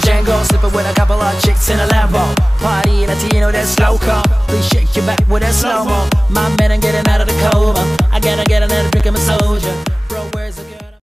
I'm Django Slipping with a couple of chicks in a Lambo. Party in a Tino, that's car Please shake your back with that slow-mo My man, I'm getting out of the coma. I gotta get another drink, I'm a soldier